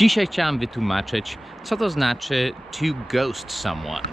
Dzisiaj chciałem wytłumaczyć, co to znaczy to ghost someone.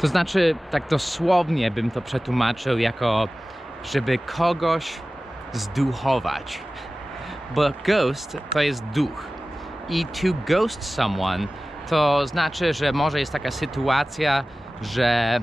To znaczy, tak dosłownie bym to przetłumaczył jako, żeby kogoś zduchować. Bo ghost to jest duch. I to ghost someone to znaczy, że może jest taka sytuacja, że,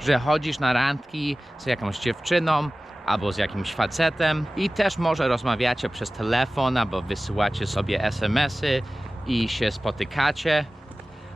że chodzisz na randki z jakąś dziewczyną albo z jakimś facetem i też może rozmawiacie przez telefon albo wysyłacie sobie SMS-y i się spotykacie,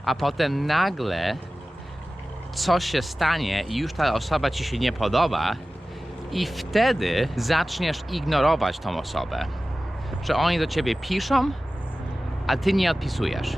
a potem nagle coś się stanie i już ta osoba ci się nie podoba i wtedy zaczniesz ignorować tą osobę. Że oni do ciebie piszą, a ty nie odpisujesz.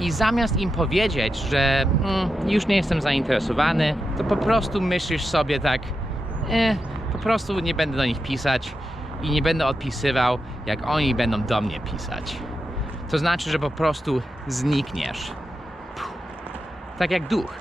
I zamiast im powiedzieć, że mm, już nie jestem zainteresowany, to po prostu myślisz sobie tak, e, po prostu nie będę do nich pisać i nie będę odpisywał, jak oni będą do mnie pisać. To znaczy, że po prostu znikniesz. Puh. Tak jak duch.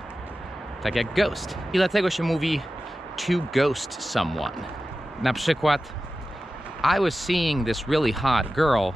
Tak jak ghost. I dlatego się mówi to ghost someone. Na przykład I was seeing this really hot girl,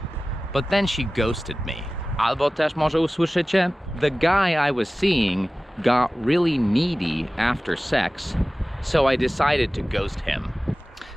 but then she ghosted me. Albo też może usłyszycie The guy I was seeing got really needy after sex, so I decided to ghost him.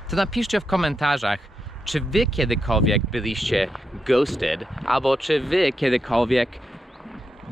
To napiszcie w komentarzach, czy wy kiedykolwiek byliście ghosted, albo czy wy kiedykolwiek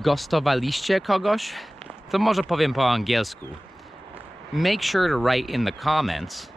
gostowaliście kogoś? To może powiem po angielsku. Make sure to write in the comments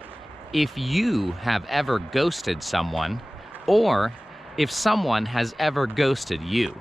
if you have ever ghosted someone or if someone has ever ghosted you.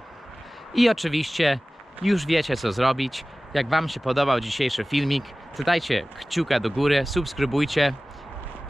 I oczywiście już wiecie co zrobić. Jak Wam się podobał dzisiejszy filmik, to dajcie kciuka do góry, subskrybujcie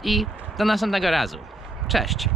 i do następnego razu. Cześć!